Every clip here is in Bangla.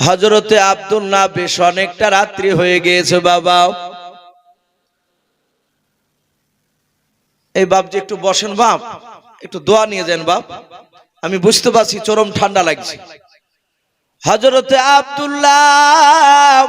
হজরতে আব্দুল্লাহ বেশ অনেকটা রাত্রি হয়ে গিয়েছে, বাবা। এই বাপ যে একটু বসেন, বাপ। একটু দোয়া নিয়ে যান, বাপ। আমি বুঝতে পারছি চরম ঠান্ডা লাগছে। হজরতে আব্দুল্লাহ।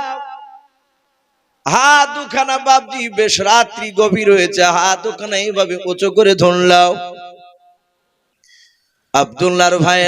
হাত দুখানা বাপজি বেশ রাত্রি গভীর হয়েছে, হাত দুখানা এইভাবে উঁচু করে ধরলাম। আব্দুল্লাহর ভাই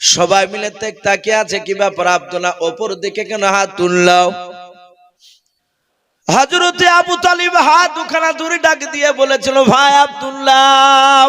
সবাই মিলে তেক আছে, কি ব্যাপার আব্দুল্লাহ? ওপর দিকে কেন হাত তুললাও? হাজরতে আবু তালিব হাত দুখানা দূরে ডাক দিয়ে বলেছিল, ভাই আব্দুল্লাহ,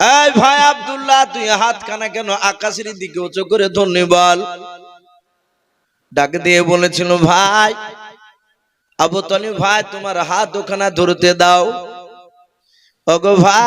এই ভাই আব্দুল্লাহ, তুই হাত খানা কেন আকাশের দিকে উঁচু করে বল? ডাক দিয়ে বলেছিল, ভাই, আবু তালিব, ভাই, তোমার হাত দুখানা ধরতে দাও। ওগো ভাই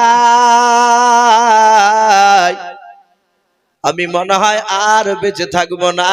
আমি মনে হয় আর বেঁচে থাকব না।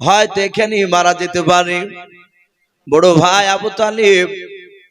হয়তো এখানেই মারা যেতে পারি। বড় ভাই আবু তালিব,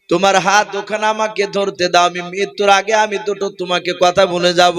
তোমার হাত ওখানে আমাকে ধরতে দাও, আমি মৃত্যুর আগে আমি দুটো তোমাকে কথা বলে যাব।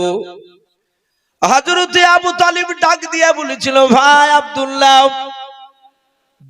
হাজরতে আবু তালিব ডাক দিয়া বলেছিল, ভাই আব্দুল্লাহ,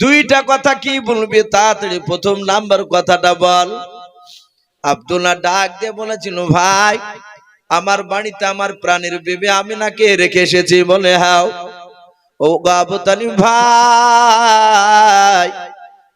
দুইটা কথা কি বলবি? তাড়াতাড়ি প্রথম নাম্বার কথাটা বল। আব্দুল্লাহ ডাক দিয়ে বলেছিল, ভাই আমার বাড়িতে আমার প্রাণের বেবি আমি নাকি রেখে এসেছি বলে হাও। ও তালিব ভাই,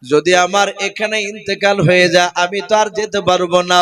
যদি আমার এখানে ইন্তেকাল হয়ে যায়, আমি তো আর যেতে পারব না।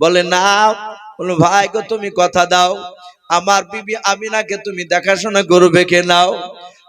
বলে, না, বলো, ভাই গো, তুমি কথা দাও। আমার বিবি আমিনাকে তুমি দেখাশোনা করবে কে নাও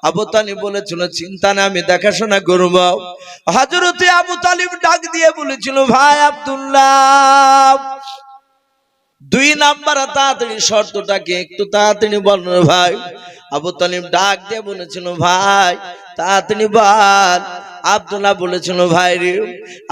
আবু তালিব বলেছিল, চিন্তা না আমি দেখাশোনা করব। হাজরতে আবু তালিব ডাক দিয়ে বলেছিল, ভাই আব্দুল্লাহ দুই নাম্বার, তাড়াতাড়ি শর্তটাকে একটু তাড়াতাড়ি বলুন ভাই। আবু তালিম ডাক দিয়ে বলেছিল, ভাই, তাড়াতাড়ি বল। আব্দুল্লাহ বলেছিল, ভাই রে,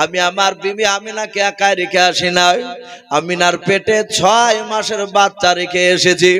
আমি আমার বিবি আমিনাকে একাই রেখে আসি নাই। আমিনার পেটে ছয় মাসের বাচ্চা রেখে এসেছি।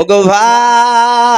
ওগো ভাই,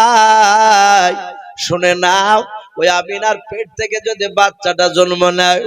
শুনে নাও ওই আমিনার পেট থেকে যদি বাচ্চাটা জন্ম নেয়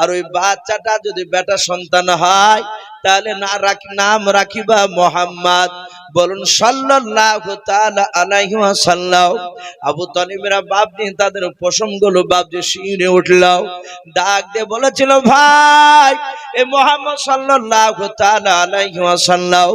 আর ওই বাচ্চাটা যদি বেটা সন্তান হয়, তাহলে না রাখি, নাম রাখিবা মোহাম্মদ। বলুন, সাল্লাল্লাহু তাআলা আলাইহি ওয়াসাল্লাম, আবু তালিবেরা বাপ দিয়ে তাদের পশমগুলো বাপ দিয়ে শিরে উঠলাও ডাক দিয়ে বলেছিল, ভাই, এ মোহাম্মদ সাল্লাল্লাহু তাআলা আলাইহি ওয়াসাল্লাম,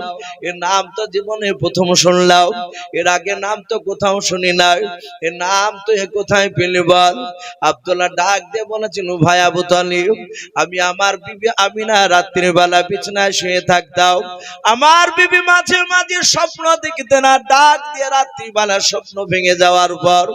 এর নাম তো জীবনে প্রথম শুনলাম, এর আগে নাম তো কোথাও শুনি নাই, এর নাম তো এ কোথায় পেলি বল? আব্দুল্লাহ ডাক দিয়ে বলেছিল, ভাই আবু তালিব, আমি আমার বিবি আমিনা রাত্রির বেলা বিছানায় শুয়ে থাকতাম, আমার বিবি মাঝে মাঝে স্বপ্ন দেখতে না, ডাক দিয়ে রাত্রিবেলা স্বপ্ন ভেঙে যাওয়ার পর,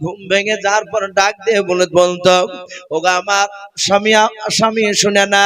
ঘুম ভেঙে যাওয়ার পর ডাক দিয়ে বলে বলতো ওগা আমার স্বামী স্বামী শুনে না,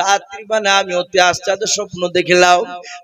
রাত্রিবেলা আমি অতি আশ্চর্য স্বপ্ন দেখিলাম।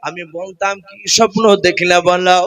আমি বলতাম, কি স্বপ্ন দেখিলাম বললাম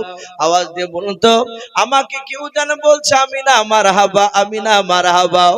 আওয়াজ দিয়ে বলতো আমাকে কেউ যেন বলছে, আমি না আমার হাবা, আমি না আমার হাবাও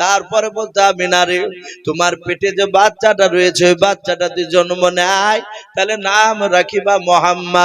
তারপরে বলতো, আমি না রে, তোমার পেটে যে বাচ্চাটা রয়েছে, ওই বাচ্চাটা যদি জন্ম নেয়, তাহলে নাম রাখিবা মোহাম্মদ।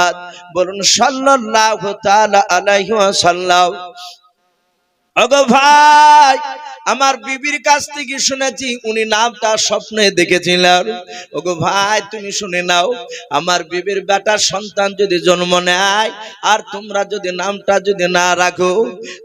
বলুন সাল্লাহ তাআলা সাল্লাহ ওয়াসাল্লাম। ওগো ভাই, আমার বিবির কাছ থেকে শুনেছি উনি নামটা স্বপ্নে দেখেছিলেন। ওগো ভাই, তুমি শুনে নাও, আমার বিবির বেটার সন্তান যদি জন্ম নেয়, আর তোমরা যদি নামটা যদি না রাখো,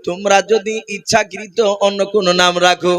তোমরা যদি ইচ্ছাকৃত অন্য কোনো নাম রাখো,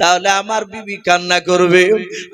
তাহলে আমার বিবি কান্না করবে।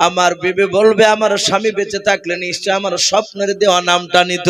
আমার বিবি বলবে, আমার স্বামী বেঁচে থাকলে নিশ্চয় আমার স্বপ্নের দেওয়া নামটা নিত।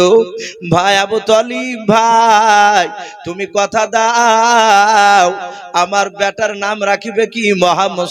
ভাই, আবু তলিব ভাই, তুমি কথা দাও আমার বেটার নাম রাখিবে কি? মোহাম্মদ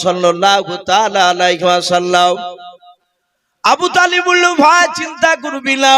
আবু তালিব বলল ভাই চিন্তা করবি না।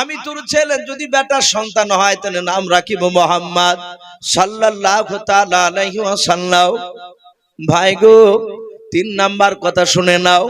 আমি তোর ছেলে, যদি বেটার সন্তান হয়, তাহলে নাম রাখিব মোহাম্মদ সাল্লাল্লাহু তাআলা আলাইহি ওয়াসাল্লাম। ভাই গো, তিন নাম্বার কথা শুনে নাও।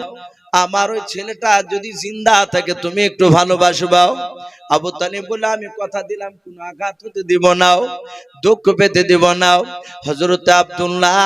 আমার ওই ছেলেটা যদি জিন্দা থাকে, তুমি একটু ভালোবাসবাও আবু তালিব বলে আমি কথা দিলাম, কোনো আঘাত হতে দিব নাও দুঃখ পেতে দিব নাও হজরত আব্দুল্লাহ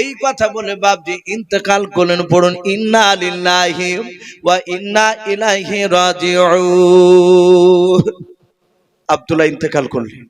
এই কথা বলে, বাপজি, ইন্তেকাল করলেন, পড়ুন, ইন্না লিল্লাহি ওয়া ইন্না ইলাইহি রাজিউন। আব্দুল্লাহ ইন্তেকাল করলেন।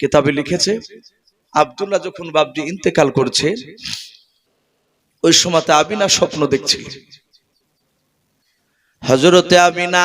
কিতাবে লিখেছে, আব্দুল্লাহ যখন বাপজি ইন্তেকাল করছে ওই সময়তে আমিনা স্বপ্ন দেখছিল। হজরতে আমিনা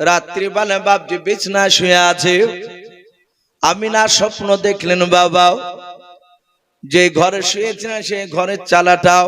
রাত্রিবেলা বাপজি বিছনা শুয়ে আছে। আমি না স্বপ্ন দেখলেন বাবা। যে ঘরে শুয়েছিলেন সেই ঘরের চালাটাও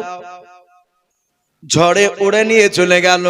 ঝড়ে উড়ে নিয়ে চলে গেল।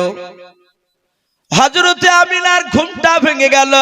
হজরতে আমিনার ঘুমটা ভেঙে গেল।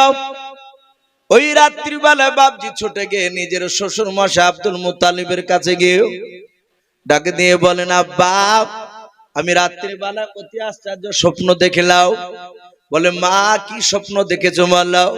ওই রাত্রিবেলা বাপজি ছুটে গিয়ে নিজের শ্বশুর মশা আব্দুল মুতালিবের কাছে গিয়ে ডাকে দিয়ে বলেন বাপ আমি রাত্রিবেলা অতি আশ্চর্য স্বপ্ন দেখলাম। বলে, মা, কি স্বপ্ন দেখেছ মাল্লাও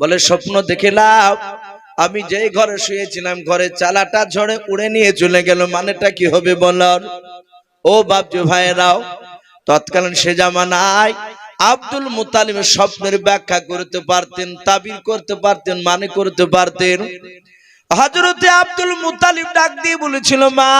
বলে, স্বপ্ন দেখলাম, আমি যেই ঘরে শুয়েছিলাম ঘরে চালাটা ঝড়ে উড়ে নিয়ে চলে গেল। মানেটা কি হবে বলার ও বাপজি ভাইয়েরাও, তৎকালীন সে জামানায় আব্দুল মুতালিমের স্বপ্নের ব্যাখ্যা করতে পারতেন, তাবির করতে পারতেন মানে করতে পারতেন। হজরতে আব্দুল মুতালিব ডাক দিয়ে বলেছিল, মা,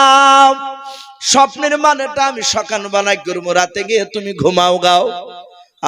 স্বপ্নের মানেটা আমি সকাল বানাই করব, রাতে গিয়ে তুমি ঘুমাও গাও।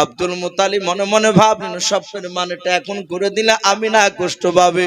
আব্দুল মুতালিব মনে মনে ভাবলেন, স্বপ্নের মানেটা এখন করে দিলে আমি না কষ্ট পাবে,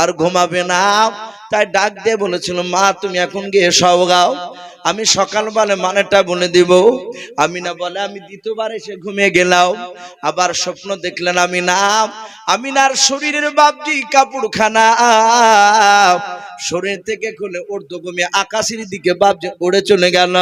আর ঘুমাবে না। তাই ডাক দিয়ে বলেছিল, মা, তুমি এখন গিয়ে সব গাও। আমি সকালবেলা মানেটা বলে দিব। আমি না বলে, আমি দ্বিতীয়বার এসে ঘুমিয়ে গেলাম। আবার স্বপ্ন দেখলেন আমি না আমি না শরীরের বাপজি কাপড়খানা। শরীর থেকে খুলে উর্দু ঘুমিয়ে আকাশের দিকে বাপজি উড়ে চলে গেল।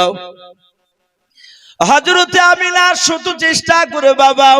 হজরতে আমি না শুধু চেষ্টা করে বাবা,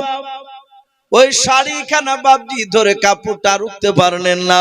ওই শাড়িখানা বাবজি ধরে কাপড়টা রুখতে পারলেন না।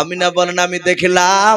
আমি না বলেন, আমি দেখলাম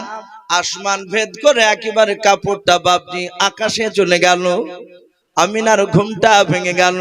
আসমান ভেদ করে একেবারে কাপড়টা বাপনি আকাশে চলে গেল। আমিনার ঘুমটা ভেঙে গেল।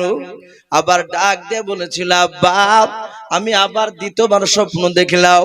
আবার ডাক দিয়ে বলেছিল বাপ আমি আবার দ্বিতীয়বার স্বপ্ন দেখলাম।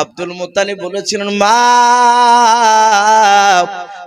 আব্দুল মোতালি বলেছিলেন, মা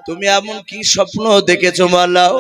তুমি এমন কি স্বপ্ন দেখেছ, মালাও?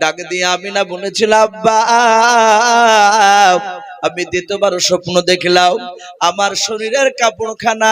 ডাক দিয়ে আমি না বলেছিলাম আমি দ্বিতীয়বার স্বপ্ন দেখলাম, আমার শরীরের কাপড়খানা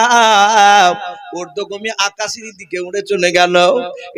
ঊর্ধ্বগমী আকাশের দিকে উড়ে চলে গেল।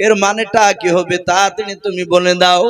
এর মানেটা কি হবে তাড়াতাড়ি তুমি বলে দাও।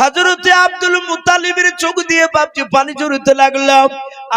হজরতে আব্দুল মুতালিবের চোখ দিয়ে বাপজি পানি জড়িতে লাগলাম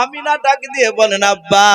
আমি না ডাক দিয়ে বলেন, আব্বা,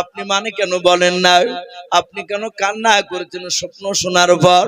আপনি মানে কেন বলেন না আপনি কেন কান্না করেছেন স্বপ্ন শোনার পর?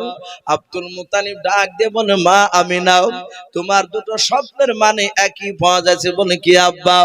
আব্দুল মুতালিব ডাক দিয়ে বলে মা আমি নাও তোমার দুটো স্বপ্নের মানে একই পাওয়া যাচ্ছে বলে কি আব্বা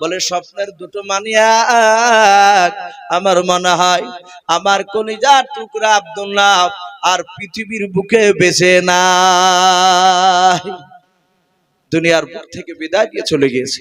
বলে স্বপ্নের দুটো মানে এক। আমার মনে হয় আমার কলিজার টুকরা আর পৃথিবীর বুকে বেঁচে না দুনিয়ার বুক থেকে বিদায় দিয়ে চলে গিয়েছে।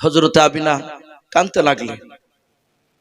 হজরত আবিনা কানতে লাগলে।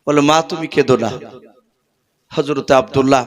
বলে, মা, তুমি কেঁদো না। হজরত আবদুল্লাহ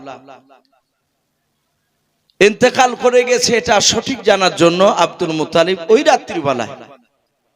ইন্তেকাল করে গেছে, এটা সঠিক জানার জন্য আব্দুল মুতালিব ওই রাত্রিবেলায়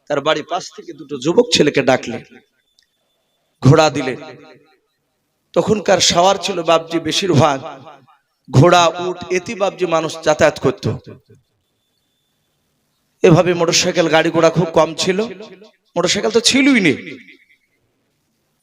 তার বাড়ি পাশ থেকে দুটো যুবক ছেলেকে ডাকলেন ঘোড়া দিলেন তখনকার সাওয়ার ছিল বাবজি বেশিরভাগ। ঘোড়া, উট, এতি বাবজি মানুষ যাতায়াত করত। এভাবে মোটরসাইকেল, গাড়ি ঘোড়া খুব কম ছিল। মোটরসাইকেল তো ছিলই নেই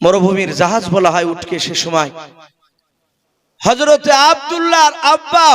মরুভূমির জাহাজ বলা হয় উঠকে সে সময়। হজরতে আবদুল্লাহ আব্বা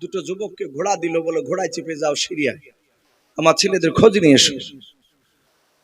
দুটো যুবককে ঘোড়া দিল বলে ঘোড়ায় চেপে যাও সিরিয়া। আমার ছেলেদের খোঁজ নিয়ে এসো।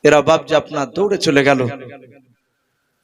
এরা বাবজি আপনার দৌড়ে চলে গেল।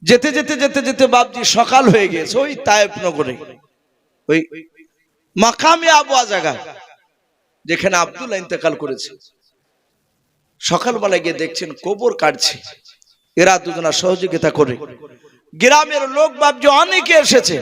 যেতে যেতে যেতে যেতে বাবজি সকাল হয়ে গেছে ওই তায়েব নগরে। ওই মাকামে আবুয়া জায়গায় যেখানে আব্দুল্লাহ ইন্তেকাল করেছে। সকালবেলায় গিয়ে দেখছেন কবর কাটছে। এরা দুজনা সহযোগিতা করে। গ্রামের লোক বাবজি অনেকে এসেছে।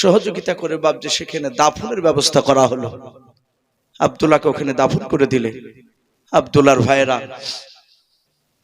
সহযোগিতা করে বাবজি সেখানে দাফনের ব্যবস্থা করা হলো। আবদুল্লাহকে ওখানে দাফন করে দিলে। আবদুল্লাহর ভাইয়েরা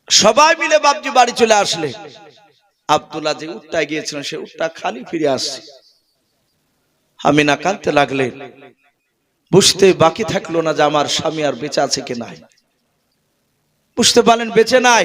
সবাই মিলে বাবজি বাড়ি চলে আসলে। আবদুল্লাহ যে উটটা গিয়েছিলেন, সে উটটা খালি ফিরে আসছে। আমি না কাঁদতে লাগলে। বুঝতে বাকি থাকল না যে আমার স্বামী আর বেঁচে আছে কি নাই। বুঝতে পারলেন বেঁচে নাই।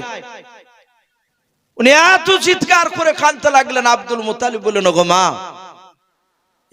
উনি এত চিৎকার করে কাঁদতে লাগলেন। আব্দুল মোতালিব বললেন গো মা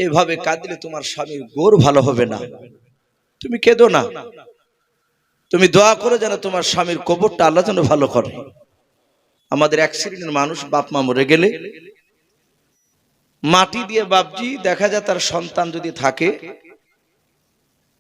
এভাবে কাঁদলে তোমার স্বামীর গোর ভালো হবে না। তুমি কেঁদো না। তুমি দোয়া করে যেন তোমার স্বামীর কবরটা আল্লাহ যেন ভালো করে। আমাদের এক শ্রেণির মানুষ বাপ মা মরে গেলে মাটি দিয়ে বাপজি, দেখা যায় তার সন্তান যদি থাকে,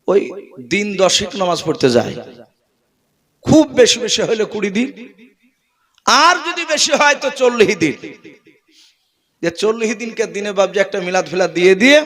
ওই দিন দশেক নামাজ পড়তে যায়। খুব বেশি বেশি হলে কুড়ি দিন। আর যদি বেশি হয় তো চল্লিশ দিন। যে চল্লিশ দিনকে দিনে বাবজি একটা মিলাদ ফিলাদ দিয়ে দিয়ে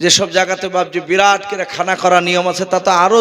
যেসব জায়গাতে বাপজি বিরাট করে খানা করা নিয়ম আছে তা তো আরও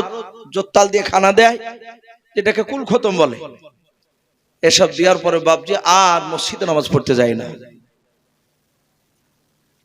জোত্তাল দিয়ে খানা দেয়, যেটাকে কুল খতম বলে। এসব দেওয়ার পরে বাপজি আর মসজিদে নামাজ পড়তে যায় না।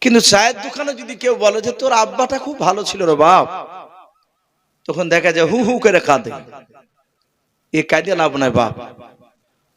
কিন্তু চায়ের দোকানে যদি কেউ বলে যে, তোর আব্বাটা খুব ভালো ছিল রে বাপ। তখন দেখা যায় হু হু করে কাঁদে। এ কাঁদে লাভ নাই বাপ।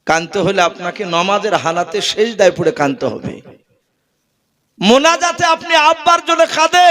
কানতে হলে আপনাকে নমাজের হালাতে শেষ দায় পড়ে কানতে হবে। মোনাজাতে আপনি আব্বার জন্য কাঁদে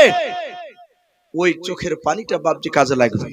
ওই চোখের পানিটা বাপজি কাজে লাগবে।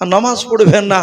আর নমাজ পড়বেন না।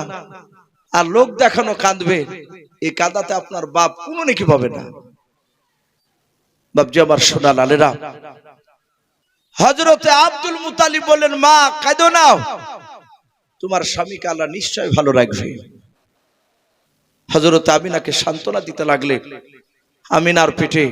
আর লোক দেখানো কাঁদবে। এই কাদাতে আপনার বাপ কোনো নাকি পাবে না। বাপজি আমার সোনা লালেরা হজরতে আব্দুল মুতালিব বললেন মা, কাঁদো নাও তোমার স্বামীকে আল্লাহ নিশ্চয় ভালো রাখবে। হজরত আমিনাকে সান্ত্বনা দিতে লাগলে আমিনার পেটে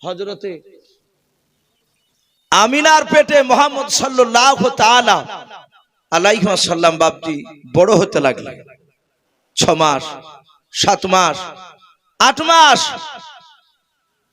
হজরতে আমিনার পেটে মোহাম্মদ সাল্লাহ তাআলা আলাইহি সাল্লাম বাপজি বড় হতে লাগলে। ছ মাস, সাত মাস, আট মাস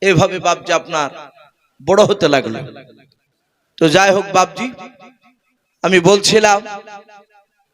এভাবে বাপজি আপনার বড় হতে লাগল। তো যাই হোক বাপজি, আমি বলছিলাম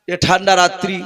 যে ঠান্ডা রাত্রি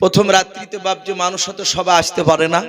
প্রথম রাত্রিতে বাপজি মানুষ হয়তো সবাই আসতে পারে না।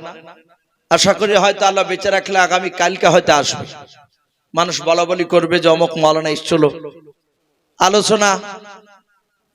আশা করি হয়তো আল্লাহ বেঁচে রাখলে আগামী কালকে হয়তো আসবে। মানুষ বলা বলি করবে যে, অমক মলানা এসছিল। আলোচনা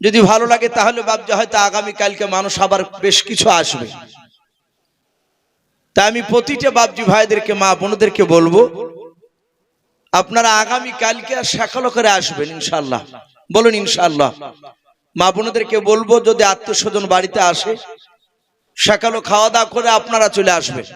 যদি ভালো লাগে তাহলে ভাবছে হয়তো আগামী কালকে মানুষ আবার বেশ কিছু আসবে। তাই আমি প্রতিটা বাবজি ভাইদেরকে, মা বোনদেরকে বলব, আপনারা আগামী কালকে আর সকালো করে আসবেন ইনশাল্লাহ বলুন ইনশাল্লাহ মা বোনদেরকে বলব, যদি আত্মীয় স্বজন বাড়িতে আসে, সকালো খাওয়া দাওয়া করে আপনারা চলে আসবেন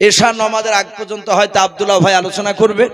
এশা নমাজের আগ পর্যন্ত হয়তো আবদুল্লাহ ভাই আলোচনা করবে।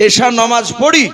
এশা নমাজ পড়ি,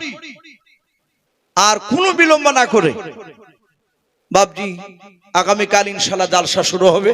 আর কোনো বিলম্ব না করে বাবজি আগামীকাল ইনশাল্লাহ জালসা শুরু হবে।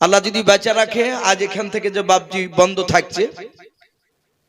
আল্লাহ যদি বেচা রাখে, আজ এখান থেকে যে বাবজি বন্ধ থাকছে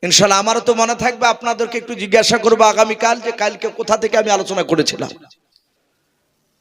ইনশাল্লাহ আমারও তো মনে থাকবে, আপনাদেরকে একটু জিজ্ঞাসা করব আগামীকাল যে কালকে কোথা থেকে আমি আলোচনা করেছিলাম।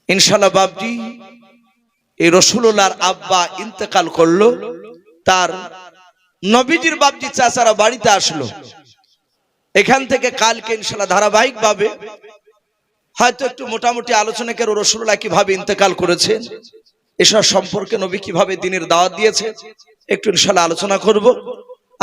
ইনশাল্লাহ বাবজি এই রসুল্লাহর আব্বা ইন্তেকাল করল, তার নবীজির বাবজি চাচারা বাড়িতে আসলো। এখান থেকে কালকে ইনশাল্লাহ ধারাবাহিক ভাবে হয়তো একটু মোটামুটি আলোচনা করে রসুল্লাহ কীভাবে ইন্তেকাল করেছেন, এসব সম্পর্কে নবী কীভাবে দিনের দাওয়াত দিয়েছে একটু ইনশাল্লাহ আলোচনা করব।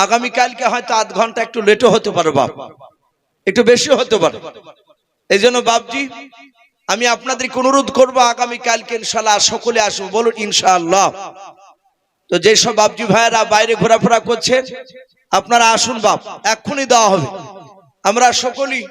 আগামী কালকে হয়তো আধ ঘণ্টা একটু লেটও হতে পারে বাপ। একটু বেশি হতে পারে। এই জন্য বাপজি, আমি আপনাদেরকে অনুরোধ করব আগামী কালকে ইনশাল্লাহ সকলে আসব বলুন ইনশাআল্লাহ। তো যেসব বাপজি ভাইয়েরা বাইরে ঘোরাফেরা করছেন আপনারা আসুন বাপ, এক্ষুনি দেওয়া হবে। আমরা সকলেই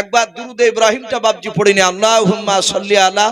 একবার দুরুদ ইব্রাহিমটা বাপজি পড়িনি আল্লাহ সাল্লি আলা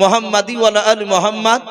মোহাম্মদি ওয়ালা আল মোহাম্মদ,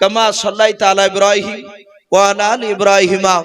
কামা সাল্লাই তালা ইব্রাহিম ওয়ালা আল ইব্রাহিমা।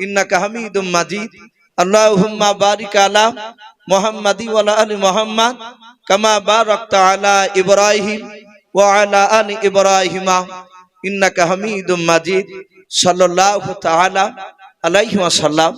ইন্নাকা হামিদুম মাজিদ। আল্লাহুম্মা বারিক আলা মুহাম্মাদি ওয়ালা আলি মুহাম্মদ, কামা বারাকতা আলা ইব্রাহিম ওয়া আলা আলি ইব্রাহিমা। ইন্নাকা হামিদুম মাজিদ, সাল্লাল্লাহু তাআলা আলাইহি ওয়াসাল্লাম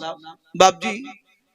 বাবজি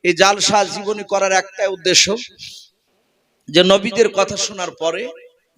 এই জালসা জীবনী করার একটাই উদ্দেশ্য যে নবীদের কথা শোনার পরে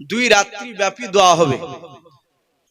দুই রাত্রি ব্যাপী দোয়া হবে।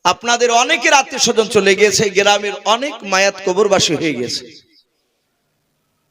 আপনাদের অনেকের আত্মীয় স্বজন চলে গিয়েছে, গ্রামের অনেক মায়াত কবরবাসী হয়ে গেছে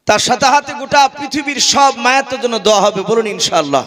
তার সাথে হাতে গোটা পৃথিবীর সব মায়াতের জন্য দোয়া হবে বলুন ইনশাআল্লাহ।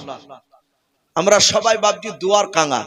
আমরা সবাই বাবজি দোয়ার কাঙা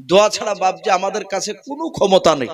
দোয়া ছাড়া বাবজি আমাদের কাছে কোনো ক্ষমতা নেই।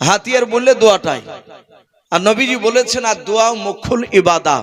হাতিয়ার বললে দোয়াটাই। আর নবীজি বলেছেন, আর দোয়া মুখুল ইবাদা।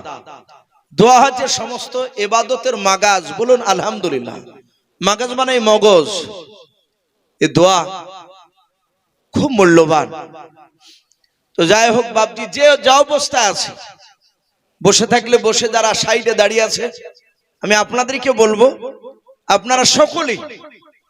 দোয়া হচ্ছে সমস্ত এবাদতের মাগাজ। বলুন, আলহামদুলিল্লাহ। মাগাজ মানে মগজ। এ দোয়া খুব মূল্যবান। তো যাই হোক বাপজি, যে যা অবস্থা আছে, বসে থাকলে বসে, যারা সাইডে দাঁড়িয়ে আছে, আমি আপনাদেরকে বলব, আপনারা সকলেই,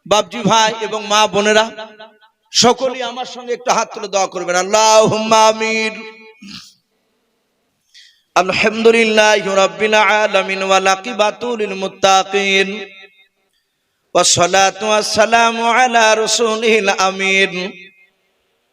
বাপজি ভাই এবং মা বোনেরা, সকলেই আমার সঙ্গে একটু হাত তুলে দোয়া করবেন। আল্লাহ আমির আলহামদুলিল্লাহ রাব্বিল আলামিন ওয়া লাকিবাতুল মুত্তাকিন। والصلاة والسلام على رسوله الأمين.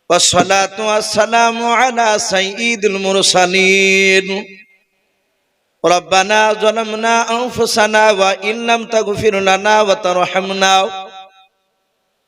والصلاة والسلام على سيد المرسلين. ربنا ظلمنا أنفسنا وإن لم تغفر لنا وترحمنا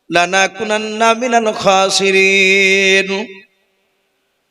لنكونن من الخاسرين.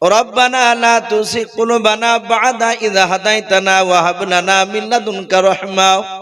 ربنا لا تزغ قلوبنا بعد إذ هديتنا وهب لنا من لدنك رحمة.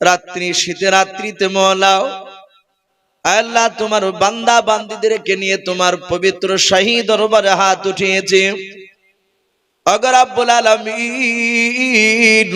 রাত্রি শীতে রাত্রিতে মলাও আল্লাহ, তোমার বান্দা বান্দিদেরকে নিয়ে তোমার পবিত্র শাহী দরবারে হাত উঠিয়েছে। অগরাবুল আলমিন,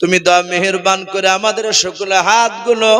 তুমি দা মেহরবান করে আমাদের সকলে হাতগুলো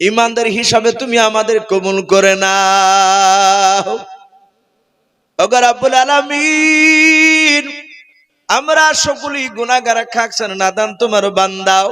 ইমানদের হিসাবে তুমি আমাদের কবুল করে না অগর আব্বুল আলমিন, আমরা সকলেই গুণাগার খাকছেন নাদান তোমার বান্দাও।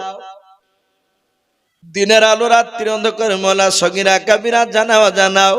দিনের আলো রাত্রি অন্ধকার মলা সগিরা কাবিরা জানাও জানাও।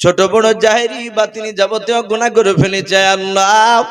ছোট বড় জাহেরি বা তিনি যাবতীয় গুণা করে ফেলেছে আল্লাহ।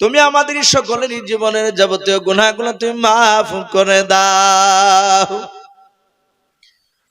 তুমি আমাদের সকলের জীবনের যাবতীয় গুণাগুলো তুমি মাফ করে দাও।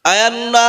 আয় আল্লাহ।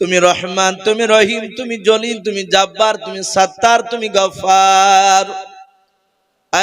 তুমি রহমান, তুমি রহিম, তুমি জলিল, তুমি জাব্বার, তুমি সাত্তার, তুমি গফার।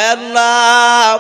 আল্লাহ,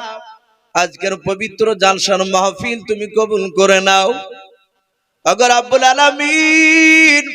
আজকের পবিত্র জালসার মাহফিল তুমি কবুল করে নাও। অগর আব্বুল আলামিন,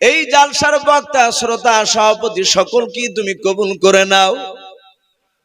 এই জালসার বক্তা, শ্রোতা, সভাপতি সকল কি তুমি কবুল করে নাও।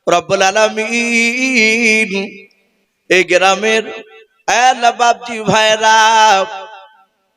রব্বুল আলামিন, এই গ্রামের আল্লাহ বাপজি ভাইরা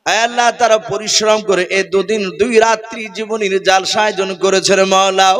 আল্লাহ তারা পরিশ্রম করে এই দুদিন, দুই রাত্রি জীবনীর জালসা আয়োজন করেছে রে মাওলাও।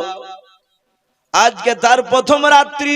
আজকে তার প্রথম রাত্রি।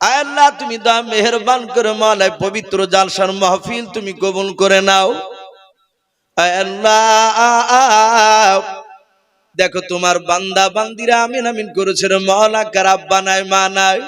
আল্লাহ, তুমি দা মেহরবান করে মালায় পবিত্র জালসার মাহফিল তুমি কবুল করে নাও। আল্লাহ, দেখো তোমার বান্দা বান্দিরা আমিন আমিন করেছে রে মাওলা কার আব্বা নাই মা নাই আয়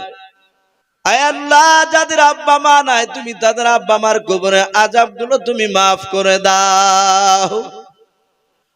আল্লাহ, যাদের আব্বা মা নাই, তুমি তাদের আব্বা মার কবরে আজাবগুলো তুমি মাফ করে দাও।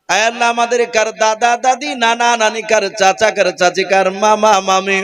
আল্লাহ, আমাদের কার দাদা, দাদি, নানা, নানি, কার চাচা, কার চাচি, কার মামা, মামি।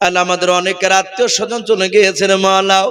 আল্লাহ, আমাদের অনেকের আত্মীয় স্বজন চলে গিয়েছে রে মালাও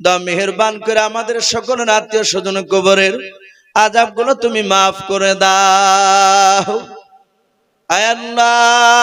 দা মেহেরবান করে আমাদের সকলের আত্মীয় স্বজন কবরের আজাবগুলো তুমি মাফ করে দাও। আল্লাহ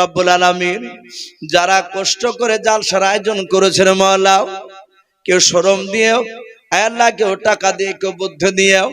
রব্বুল আলামিন, যারা কষ্ট করে জালসার আয়োজন করেছেন মহলাও কেউ সরম দিয়েও আল্লাহ কেউ টাকা দিয়ে, কেউ বুদ্ধি দিয়েও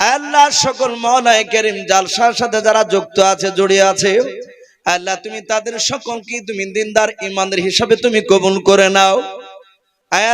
আল্লাহ সকল মহলায় কেরিম জালসার সাথে যারা যুক্ত আছে, জড়িয়ে আছে আল্লাহ তুমি তাদের সকলকে তুমি দিনদার ইমানদের হিসাবে তুমি কবুল করে নাও।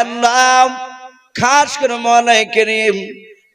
আল্লাহ, খাস করে মহলায় কেরিম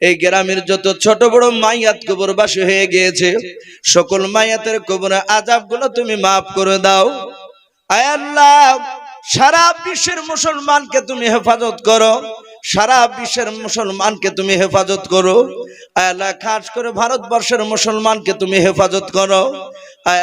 এই গ্রামের যত ছোট বড় মাইয়াত কবরবাসী হয়ে গিয়েছে, সকল মাইয়াতের কবরে আজাবগুলো তুমি মাফ করে দাও। আল্লাহ, সারা বিশ্বের মুসলমানকে তুমি হেফাজত করো, সারা বিশ্বের মুসলমানকে তুমি হেফাজত করো। আয় আল্লাহ, খাস করে ভারতবর্ষের মুসলমানকে তুমি হেফাজত করো।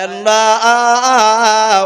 আল্লাহ,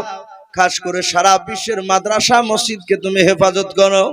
খাস করে সারা বিশ্বের মাদ্রাসা, মসজিদকে তুমি হেফাজত করো।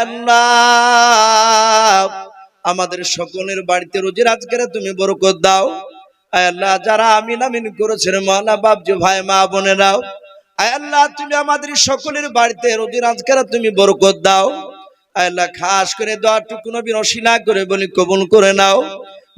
আল্লাহ আমাদের সকলের বাড়িতে রোজের আজকের তুমি বরকত দাও। আল্লাহ, যারা আমিন আমিন করেছেন মালা বাবজি ভাই, মা বোনেরাও। আল্লাহ, তুমি আমাদের সকলের বাড়িতে রোজের আজকের তুমি বরকত দাও। আল্লাহ, খাস করে দোয়াটুকু নবীর অশিলা করে বলি কবুল করে নাও।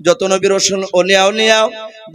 যত নবীর রসুন অলিয়া অলিয়াও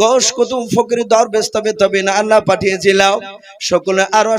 গোস কুতুম ফকরি দর বেস্তবে তবে না আল্লাহ পাঠিয়েছিলাম সকলে আরও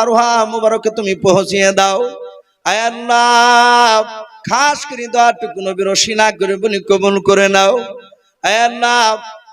আরোহা মুবারকে তুমি পৌঁছিয়ে দাও। আয় আল্লাহ খাস করে দোয়াটুকু নবীর সিনা করে বলে কবুল করে নাও। আল্লাহ,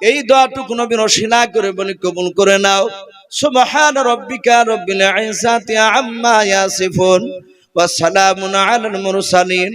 এই দোয়াটুকু নবীর সিনা করে বলে কবুল করে নাও। সুবহান রব্বিকা রব্বিল ইজ্জাতি আম্মা ইয়াসিফুন ওয়া সালামুন আলাল মুরসালিন।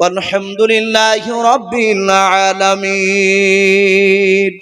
আলহামদুলিল্লাহি রব্বিল আলামিন।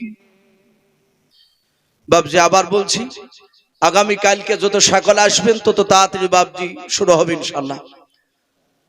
বাবজি আবার বলছি আগামী কালকে যত সকল আসবেন, তত তাড়াতাড়ি বাবজি শুরু হবে ইনশাআল্লাহ।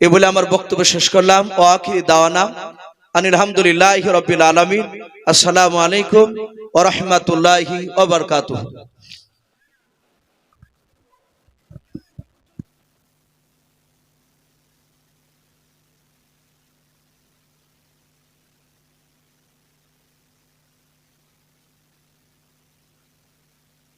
এ বলে আমার বক্তব্য শেষ করলাম। ও আখিরি দাওয়ানা আনিল হামদুলিল্লাহ রবিল আলমিন। আসসালামু আলাইকুম ও রহমতুল্লাহি ওবরকাতুহ